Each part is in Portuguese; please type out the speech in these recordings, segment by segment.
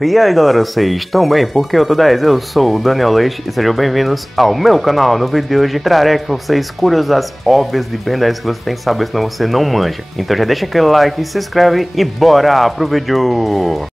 E aí galera, vocês estão bem? Porque eu tô 10, eu sou o Daniel Leite e sejam bem-vindos ao meu canal. No vídeo de hoje trarei aqui pra vocês curiosidades óbvias de Ben 10 que você tem que saber senão você não manja. Então já deixa aquele like, se inscreve e bora pro vídeo!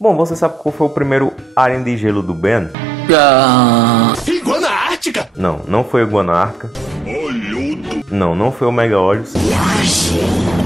Bom, você sabe qual foi o primeiro alien de gelo do Ben? Ah, Iguana Ártica! Não, não foi o Iguana Ártica. Olhudo! Não, não foi o Mega Olhos.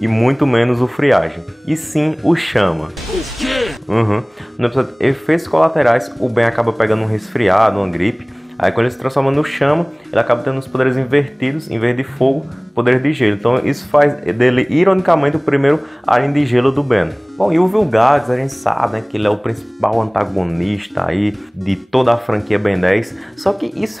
E muito menos o Friagem. E sim o Chama. O quê? Uhum. No episódio Efeitos Colaterais, o Ben acaba pegando um resfriado, uma gripe. Aí quando ele se transforma no chama, ele acaba tendo os poderes invertidos, em vez de fogo, poderes de gelo. Então isso faz dele, ironicamente, o primeiro alien de gelo do Ben. Bom, e o Vilgax, a gente sabe né, que ele é o principal antagonista aí de toda a franquia Ben 10. Só que isso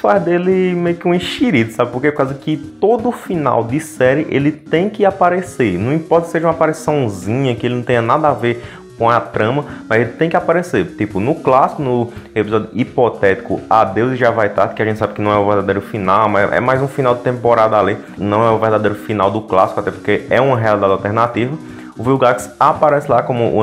faz dele meio que um enxerido, sabe por quê? Por causa que todo final de série ele tem que aparecer. Não importa se seja uma apariçãozinha, que ele não tenha nada a ver com a trama, mas ele tem que aparecer. Tipo, no clássico, no episódio hipotético Adeus já vai tarde, que a gente sabe que não é o verdadeiro final, mas é mais um final de temporada ali. Não é o verdadeiro final do clássico, até porque é uma realidade alternativa. O Vilgax aparece lá como o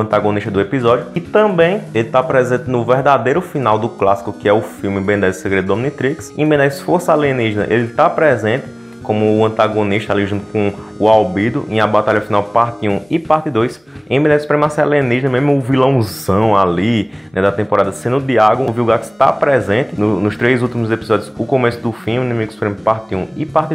antagonista do episódio e também ele está presente no verdadeiro final do clássico, que é o filme Ben 10 Segredo do Omnitrix. Em Ben 10 Força Alienígena, ele está presente como o antagonista ali junto com o Albedo em A Batalha Final Parte 1 e Parte 2. Em Mulher Supremacia Alienígena, mesmo o vilãozão ali né, da temporada sendo o Diago, o Vilgax está presente no, nos três últimos episódios, o começo do filme, o Inimigo Supremo Parte 1 e Parte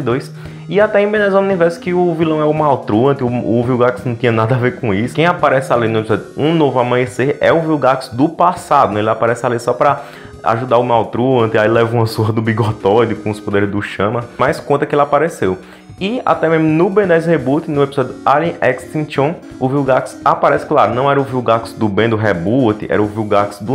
2. E até em Benezão Universo que o vilão é o Maltruante, o, o Vilgax não tinha nada a ver com isso. Quem aparece ali no episódio Um Novo Amanhecer é o Vilgax do passado, né? ele aparece ali só para ajudar o Maltruante, aí leva uma surra do bigotóide com os poderes do Chama, mas conta que ele apareceu. E até mesmo no Ben 10 Reboot, no episódio Alien Extinction, o Vilgax aparece, claro, não era o Vilgax do Ben do Reboot, era o Vilgax do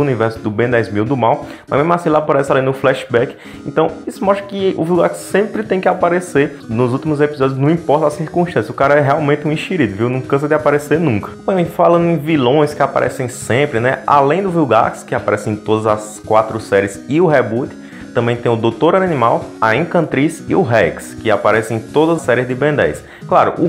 universo do Ben 10.000 do mal, mas mesmo assim ele aparece ali no flashback. Então isso mostra que o Vilgax sempre tem que aparecer nos últimos episódios, não importa a circunstância. O cara é realmente um enxerido, viu? Não cansa de aparecer nunca. Bem, falando em vilões que aparecem sempre, né? Além do Vilgax, que aparece em todas as quatro séries e o Reboot, também tem o Doutor Animal, a Encantriz e o Rex, que aparecem em todas as séries de Ben 10. Claro, o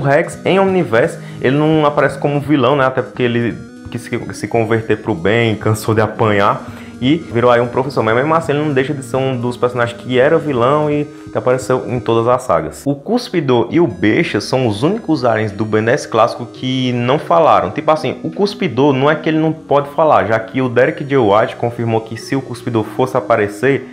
Rex em Omniverse, ele não aparece como vilão, né? Até porque ele quis se converter pro bem, cansou de apanhar e virou aí um professor. Mas mesmo assim ele não deixa de ser um dos personagens que era vilão e que apareceu em todas as sagas. O Cuspidor e o Beixa são os únicos aliens do Ben 10 clássico que não falaram. Tipo assim, o Cuspidor não é que ele não pode falar, já que o Derek J. White confirmou que se o Cuspidor fosse aparecer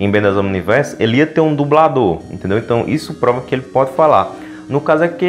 em Ben 10 Omniverse, ele ia ter um dublador, entendeu? Então isso prova que ele pode falar. No caso é que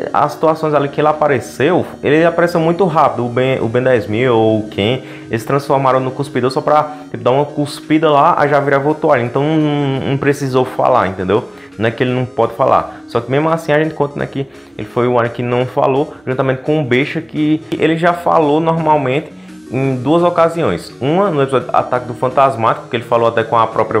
as situações ali que ele apareceu, ele apareceu muito rápido. O Ben, o ben 10.000 ou o Ken, eles transformaram no cuspidor só pra tipo, dar uma cuspida lá, a já virava toalha. Então não, não, precisou falar, entendeu? Não é que ele não pode falar. Só que mesmo assim a gente conta né, que ele foi o ano que não falou, juntamente com o Beixa, que ele já falou normalmente em duas ocasiões. Uma no episódio Ataque do Fantasmático, que ele falou até com a própria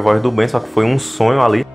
voz do Ben, só que foi um sonho ali.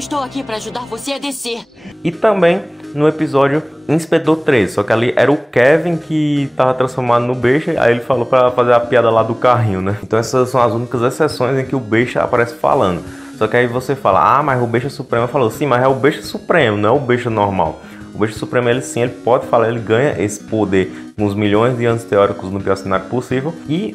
Estou aqui para ajudar você a descer. E também no episódio Inspetor 13, só que ali era o Kevin que tava transformado no Beixa, aí ele falou para fazer a piada lá do carrinho, né? Então essas são as únicas exceções em que o Beixa aparece falando. Só que aí você fala, ah, mas o Beixa Supremo falou, sim, mas é o Beixa Supremo, não é o Beixa normal. O Beixa Supremo, ele sim, ele pode falar, ele ganha esse poder uns milhões de anos teóricos no pior cenário possível. E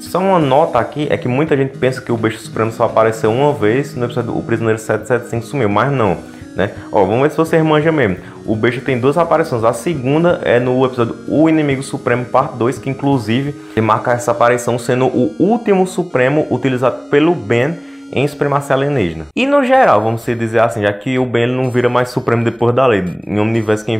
só uma nota aqui é que muita gente pensa que o Beixa Supremo só apareceu uma vez no episódio O Prisioneiro 775 sumiu, mas não. Né? Ó, vamos ver se você manja mesmo. O Beixa tem duas aparições. A segunda é no episódio O Inimigo Supremo Parte 2, que inclusive marca essa aparição sendo o último Supremo utilizado pelo Ben em supremacia alienígena. E no geral, vamos dizer assim, já que o Ben não vira mais supremo depois da lei, em um universo quem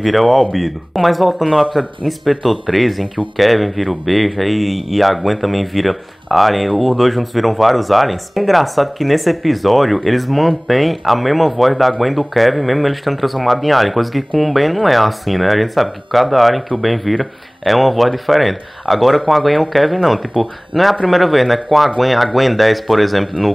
vira é o Albido. Mas voltando ao episódio Inspetor 13, em que o Kevin vira o Beija e, e a Gwen também vira Alien, os dois juntos viram vários aliens. É engraçado que nesse episódio eles mantêm a mesma voz da Gwen do Kevin, mesmo eles estando transformados em alien, coisa que com o Ben não é assim, né? A gente sabe que cada alien que o Ben vira é uma voz diferente. Agora com a Gwen e o Kevin não, tipo, não é a primeira vez, né? Com a Gwen, a Gwen 10, por exemplo, no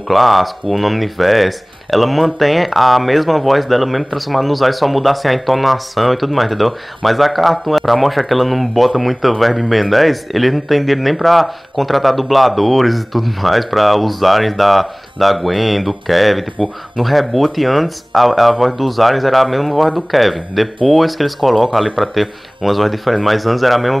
clássico, no Omniverse, ela mantém a mesma voz dela, mesmo transformada nos Aliens, só muda assim a entonação e tudo mais, entendeu? Mas a Cartoon, pra mostrar que ela não bota muita verba em Ben 10, eles não têm dinheiro nem pra contratar dubladores e tudo mais, pra aliens da, da Gwen, do Kevin. Tipo, no reboot antes, a, a voz dos aliens era a mesma voz do Kevin. Depois que eles colocam ali pra ter umas vozes diferentes, mas antes era a mesma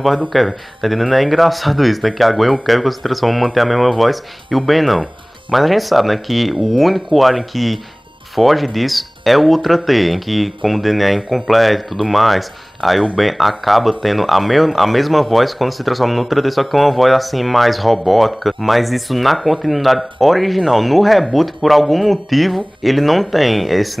voz do Kevin. Tá entendendo? É engraçado isso, né? Que a Gwen e o Kevin, quando se transformam, mantém a mesma voz e o Ben não. Mas a gente sabe, né, que o único alien que foge disso é o Ultra T, em que como o DNA é incompleto e tudo mais, aí o Ben acaba tendo a, me a mesma voz quando se transforma no Ultra T, só que é uma voz assim mais robótica, mas isso na continuidade original, no reboot, por algum motivo, ele não tem esse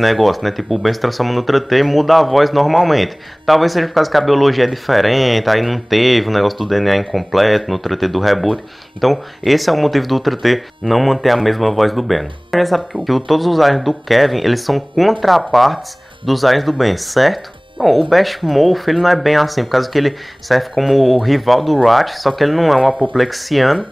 negócio, né? Tipo, o Ben se transforma no Ultra T e muda a voz normalmente. Talvez seja por causa que a biologia é diferente, aí não teve o negócio do DNA incompleto no Ultra T do reboot. Então, esse é o motivo do Ultra T não manter a mesma voz do Ben. A gente sabe que, que todos os aliens do Kevin, eles são contrapartes dos aliens do Ben, certo? Bom, o Bash Morph ele não é bem assim, por causa que ele serve como rival do Rat, só que ele não é um apoplexiano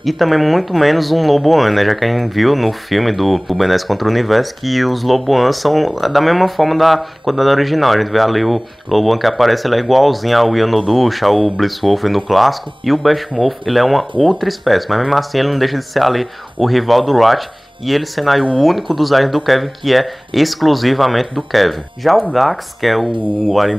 e também muito menos um Loboan, né? Já que a gente viu no filme do, do Ben 10 contra o Universo que os Loboans são da mesma forma da quantidade original. A gente vê ali o Loboan que aparece, ele é igualzinho ao Yanodusha, ao Blitzwolf no clássico, e o Bash Morph ele é uma outra espécie, mas mesmo assim ele não deixa de ser ali o rival do Rat e ele sendo aí o único dos aliens do Kevin que é exclusivamente do Kevin. Já o Gax, que é o alien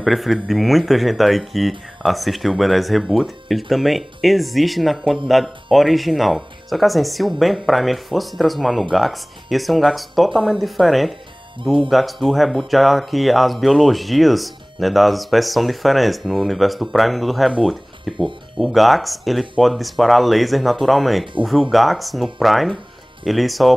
preferido de muita gente aí que assistiu o Ben 10 Reboot, ele também existe na quantidade original. Só que assim, se o Ben Prime fosse se transformar no Gax, ia ser um Gax totalmente diferente do Gax do Reboot, já que as biologias né, das espécies são diferentes no universo do Prime e do Reboot. Tipo, o Gax ele pode disparar laser naturalmente. O Vilgax no Prime ele só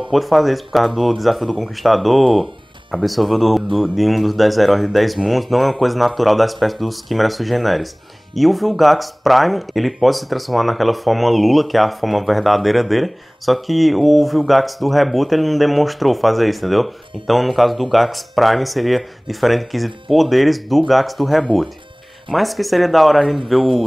pôde fazer isso por causa do desafio do Conquistador, absorveu do, do, de um dos 10 heróis de 10 mundos, não é uma coisa natural da espécie dos Chimera Sugeneres. E o Vilgax Prime, ele pode se transformar naquela forma Lula, que é a forma verdadeira dele, só que o Vilgax do reboot ele não demonstrou fazer isso, entendeu? Então, no caso do Gax Prime, seria diferente que poderes do Gax do reboot. Mas que seria da hora a gente ver o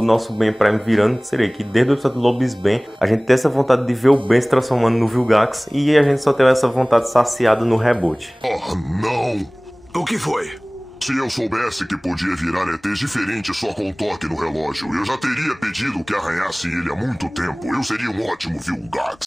nosso Ben Prime virando, seria que desde o episódio do Lobis Ben, a gente tem essa vontade de ver o Ben se transformando no Vilgax e a gente só teve essa vontade saciada no reboot. Oh, não! O que foi? Se eu soubesse que podia virar ETs diferentes só com um toque no relógio, eu já teria pedido que arranhassem ele há muito tempo. Eu seria um ótimo Vilgax.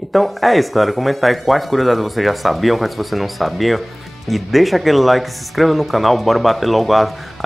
Então é isso, galera. Comenta aí quais curiosidades você já sabiam, quais você não sabia. E deixa aquele like, se inscreva no canal, bora bater logo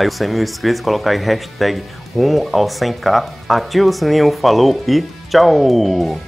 aí os 100 mil inscritos, colocar aí hashtag rumo ao 100k. Ativa o sininho, falou e tchau!